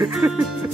呵呵呵呵